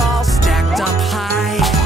snowballs stacked up high.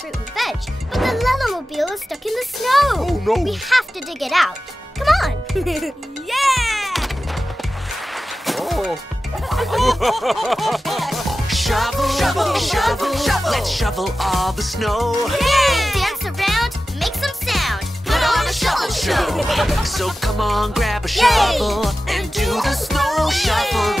Shovel. All the snow. Yay! Dance around, make some sound. Put on a shovel show. So come on, grab a shovel and do the snow shuffle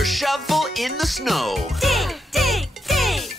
your shovel in the snow. Dig, dig, dig.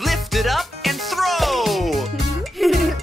Lift it up and throw.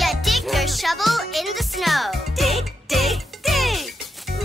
You dig your shovel in the snow. Dig, dig, dig.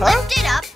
Lift it up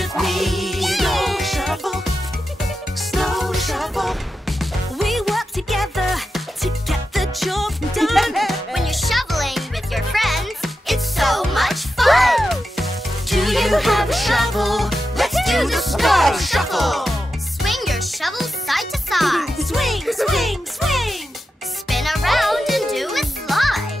have a shovel? Let's do the snow shuffle. Swing your shovel side to side. swing, swing, swing. Spin around and do a slide.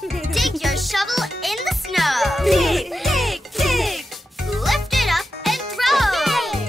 Dig your shovel in the snow. Dig, dig, dig. Lift it up and throw.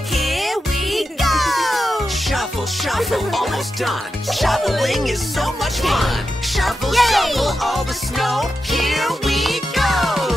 Here we go. Shuffle, shuffle, almost done. Shoveling is so much fun. Shovel, Yay! shovel all the snow. Here we go.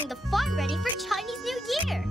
Getting the farm ready for Chinese New Year.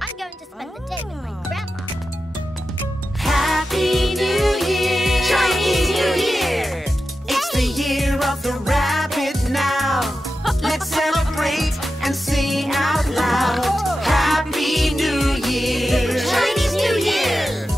I'm going to spend the day with my ah. grandma. Happy New Year! Chinese New Year! It's the year of the rabbit now. Let's celebrate and sing out loud. Happy New Year! Chinese New Year!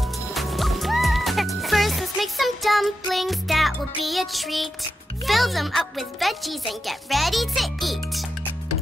First, let's make some dumplings. That will be a treat. Fill them up with veggies and get ready to eat.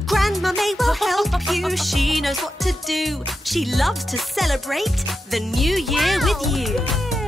Grandma May will help you. She knows what to do. She loves to celebrate the new year with you.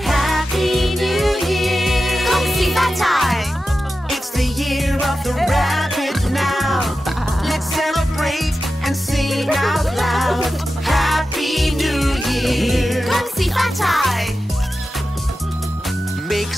Happy New Year! Gong Xi Fa Cai. It's the year of the rabbit now. Let's celebrate and sing out loud. Happy New Year! Gong Xi Fa Cai. Make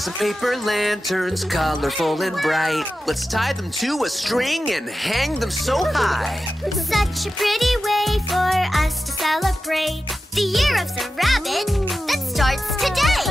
some paper lanterns, colorful and bright. Let's tie them to a string and hang them so high. Such a pretty way for us to celebrate the year of the rabbit that starts today.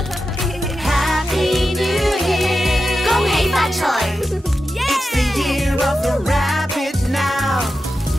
Happy New Year! Go hey Fatai. It's the year of the rabbit now.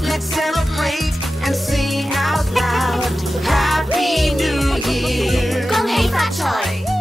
Let's celebrate and sing out loud. Happy New Year! Go hey Fatai.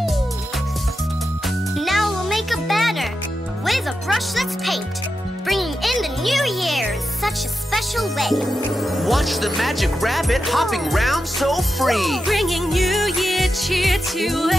With a brush that's paint, bringing in the new year in such a special way. Watch the magic rabbit hopping round so free. Bringing New Year cheer to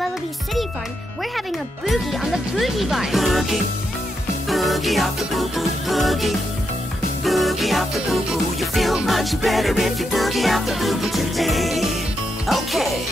Lellobee City Farm, we're having a boogie on the Boogie Barn. Boogie, boogie off the boo boo boogie. Boogie off the boo boo. You feel much better if you boogie off the boo boo today. Okay.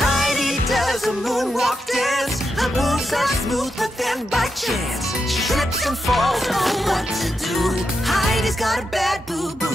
Heidi does a moonwalk dance. The moves are smooth, but then by chance. She trips and falls. Oh, what to do? Heidi's got a bad boo boo.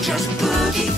Just boogie,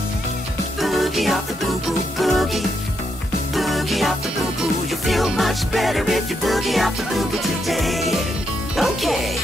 boogie off the boo boo boogie. Boogie off the boo boo. You feel much better if you boogie off the boo boo today. Okay.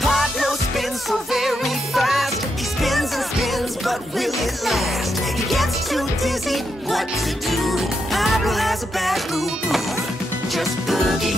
Pablo spins so very fast. He spins and spins, but will it last? He gets too dizzy. What to do? Pablo has a bad boo boo. Just boogie,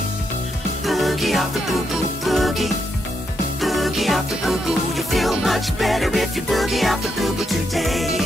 boogie off the boo boo boogie. Boogie off the boo boo. You feel much better if you boogie off the boo boo today.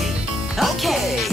Okay.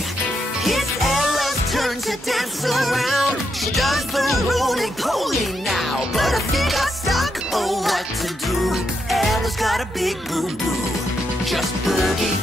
To dance around. She does the roly poly now, but her feet got stuck. Oh, what to do? Ella's got a big boo boo. Just boogie,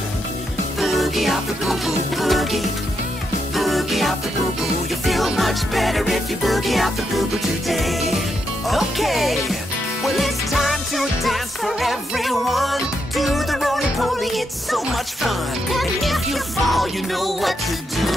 boogie off the boo boo boogie. Boogie off the boo boo. You feel much better if you boogie off the boo boo today. Okay. Well, it's time to dance for everyone. Do the roly poly, it's so much fun. And if you fall, you know what to do.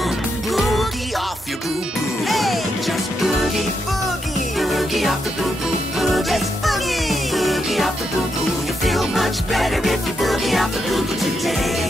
Boogie off your boo boo. Hey, just boogie, boogie, boogie off the boo boo boogie. Just boogie, boogie off the boo boo. You feel much better if you boogie off the boo boo today.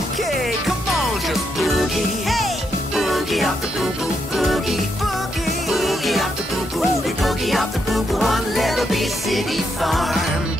Okay, come on, just boogie. Hey, boogie off the boo boo boogie. Boogie, boogie off the boo boo. We boogie off the boo boo on Lellobee City Farm.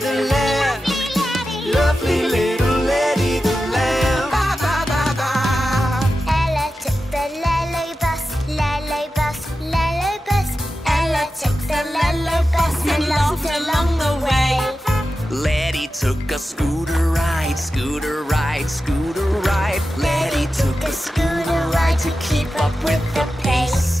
With the pace.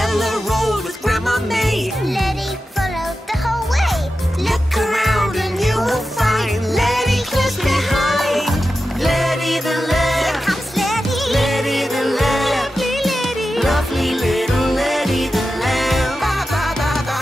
Ella rolled with Grandma May. Letty followed the whole way. Look around and you will find Letty close behind. Letty the lamb, Comes Letty. Letty the lamb, Lovely Letty. lovely little Letty the lamb. Ba, ba, ba, ba.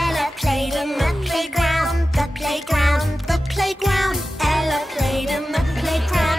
Ella played in the playground, the playground, the playground. Ella played in the playground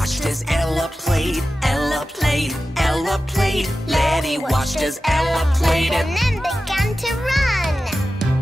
watched as Ella played, Ella played, Ella played. Letty watched as Ella played and then began to run.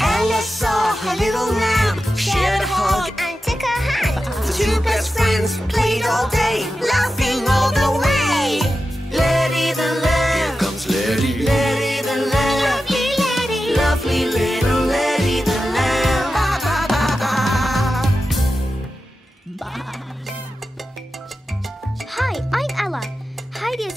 Ella saw her little lamb, shared a hug. and took her hand. The two best friends played all day, laughing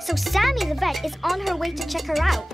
so Sammy the vet is on her way to check her out.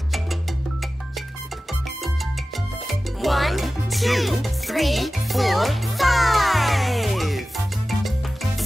One, two, three, four, five.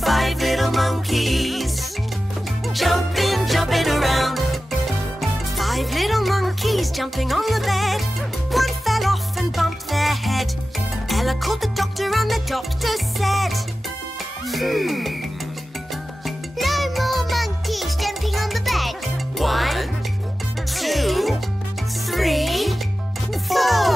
Five little monkeys jumping, jumping around. Five little monkeys jumping on the bed.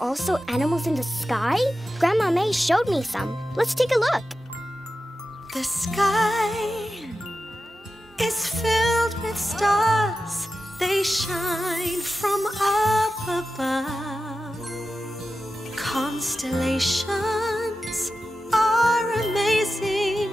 also animals in the sky? Grandma May showed me some. Let's take a look. The sky is filled with stars. They shine from up above. Constellations are amazing.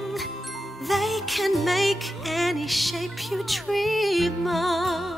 They can make any shape you dream of.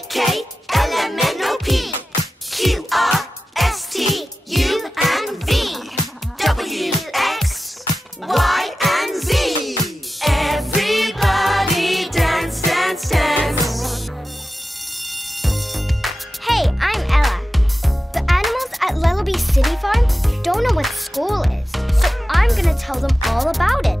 tell them all about it.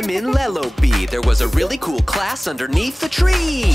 time in Lelo B, there was a really cool class underneath the tree.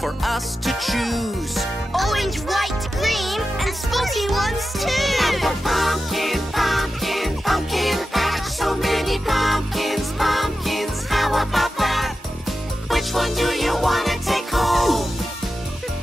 for us to choose. Orange, white, green, and spotty ones too. Apple pumpkin, pumpkin, pumpkin patch. So many pumpkins, pumpkins. How about that? Which one do you want to take home?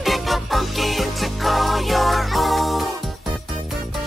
Pick a pumpkin to call your own.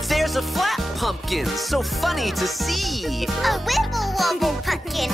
There's a flat pumpkin, so funny to see. A wibble wobble pumpkin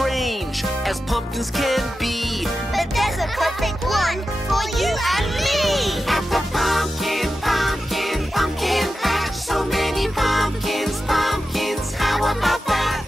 strange as pumpkins can be. But there's a perfect one for you and me! At the pumpkin, pumpkin, pumpkin patch, so many pumpkins, pumpkins, how about that?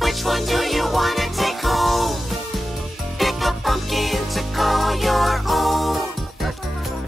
Which one do you want to take home? Pick a pumpkin to call your own.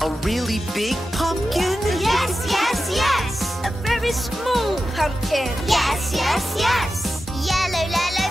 A really big pumpkin? Yes, yes, yes! A very small pumpkin. Yes, yes, yes! Yellow, yellow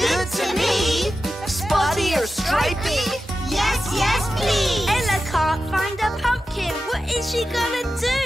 good to me. Spotty or stripy? Yes, yes, please. Ella can't find a pumpkin. What is she gonna do?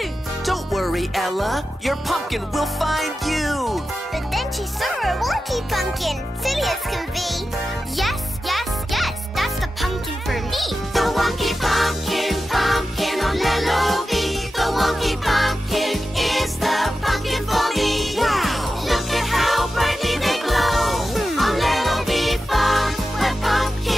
Don't worry, Ella. Your pumpkin will find you. But then she saw a wonky pumpkin, silly as can be. Yes,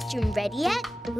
costume ready yet? Ooh.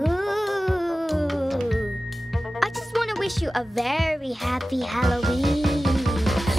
I just want to wish you a very happy Halloween.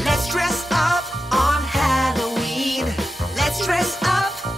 Let's dress up on Halloween. Let's dress up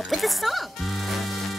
up with a song.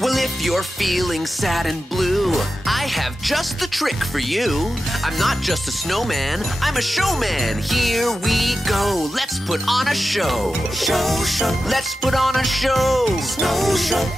Well, if you're feeling sad and blue, I have just the trick for you. I'm not just a snowman, I'm a showman. Here we go. Let's put on a show. Show, show. Let's put on a show. Snow show.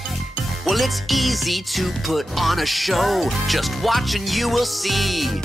Well, it's easy to put on a show. Just watch and you will see.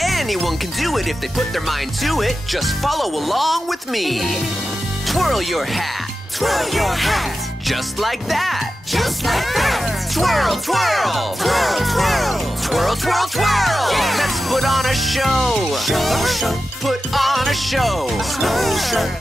Anyone can do it if they put their mind to it. Just follow along with me. Twirl your hat. Twirl your hat. Just like that. Just like that. Twirl, twirl. Twirl, twirl. Twirl, twirl, twirl. Let's put on a show. Show, show. Put on a show. Snow show.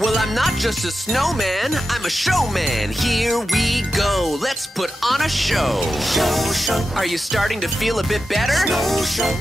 Well, I'm not just a snowman, I'm a showman. Here we go. Let's put on a show. Show, show. Are you starting to feel a bit better? Snow show.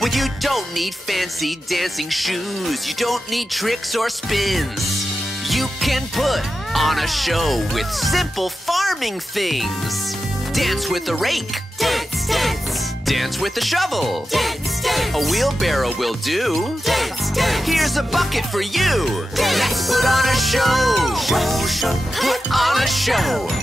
Well, you don't need fancy dancing shoes. You don't need tricks or spins. You can put on a show with simple farming things. Dance with a rake. Dance, dance, Dance with a shovel. dance, dance. A wheelbarrow will do. Dance, dance. Here's a bucket for you. Let's put on a show. Show, show. Put on a show.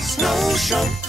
Snow show.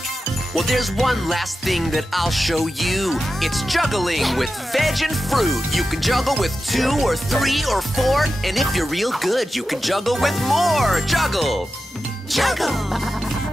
Well, there's one last thing that I'll show you. It's juggling with veg and fruit. You can juggle with two or three or four. And if you're real good, you can juggle with more. Juggle. Juggle,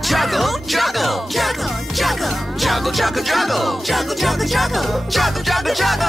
Juggle, juggle. juggle, juggle. Juggle, juggle, juggle. Juggle, juggle, juggle. Juggle, juggle, juggle.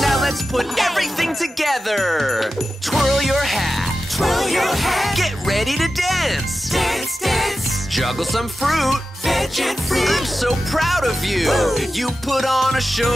Now let's put everything together. Twirl your hat. Twirl your hat. Get ready to dance. Dance, dance. Juggle some fruit. Veg and I'm so proud of you. You put on a show.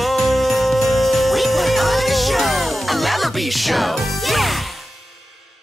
We put on a show. A Lellobee show. Yeah.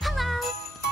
Hello.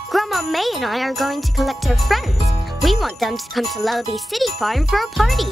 Grandma May and I are going to collect our friends. We want them to come to Lellobee City Farm for a party.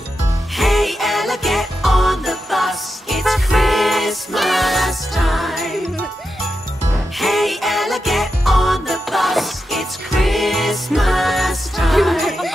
Hey Ella, get on the bus. It's Christmas time. Hey Ella, get on the bus. It's Christmas time.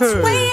bus, let's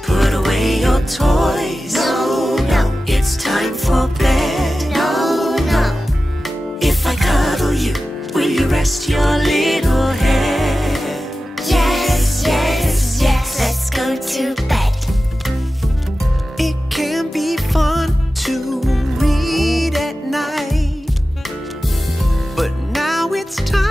Put away your toys. No, no. It's time for bed. No, no. If I cuddle you, will you rest your little head?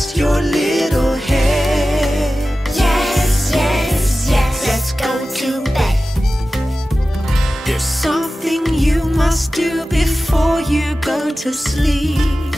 rest your little head. Yes, yes, yes, let's go to bed. There's something you must do before you go to sleep.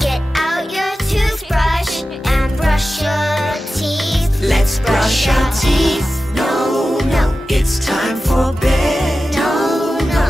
Get out your toothbrush and brush your teeth. Let's brush our teeth. No, no, it's time for bed. No, no.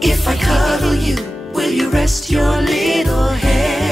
If I cuddle you, will you rest your little head?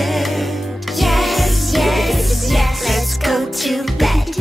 go to bed.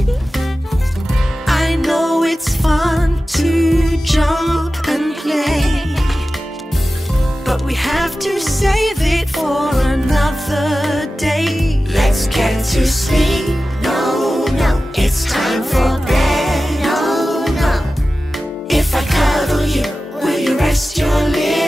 I know it's fun to jump and play, but we have to save it for another day. Let's get to sleep. No, no, it's time for bed. No, no. If I cuddle you, will you rest your lips?